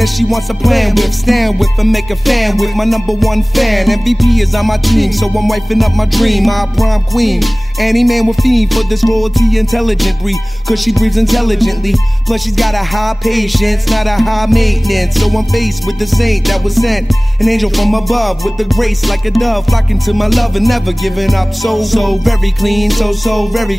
that she wants to plan with, stand with, and make a fan with. My number one fan, MVP is on my team, so I'm wifing up my dream. My prime queen. Any man with fiend for this royalty intelligent breed, cause she breathes intelligently. Plus, she's got a high patience, not a high maintenance. So I'm faced with the saint that was sent, an angel from above, with the grace like a dove, flocking to my love and never giving up. So, so very clean, so, so very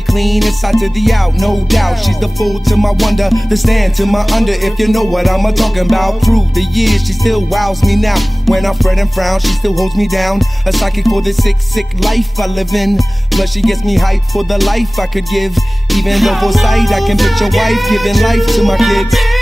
clean. Inside to the out, no doubt. She's the fool to my wonder, the stand to my under. If you know what I'm a talking about, through the years, she still wows me now. When I fret and frown, she still holds me down. A psychic for the sick, sick life I live in. Plus, she gets me hype for the life I could give. Even though for sight, I can picture wife giving life to my kids.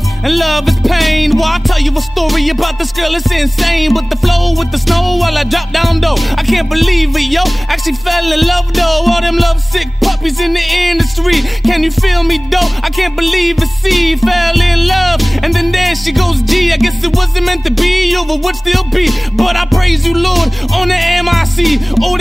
Love, and love is pain. Well, I'll tell you a story about this girl, it's insane. With the flow, with the snow, while I drop down though. I can't believe it, yo. Actually fell in love though. All them love sick puppies in the industry. Can you feel me though? I can't believe it, see, fell in love. And then there she goes, G. I guess it wasn't meant to be, it would still be. But I praise you, Lord, on the MIC, or oh,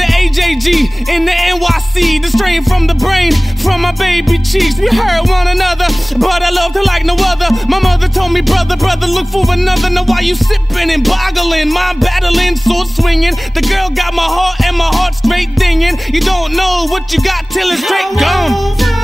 in the NYC. The strain from the brain, from my baby cheeks. We hurt one another, but I loved her like no other. My mother told me, brother, brother, look for another. Now why you sipping and boggling? Mind battling, sword swinging. The girl got my heart and my heart straight dinging. You don't know what you got till it's straight gone.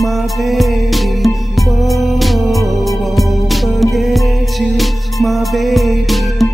My baby. Whoa, won't forget you, my baby.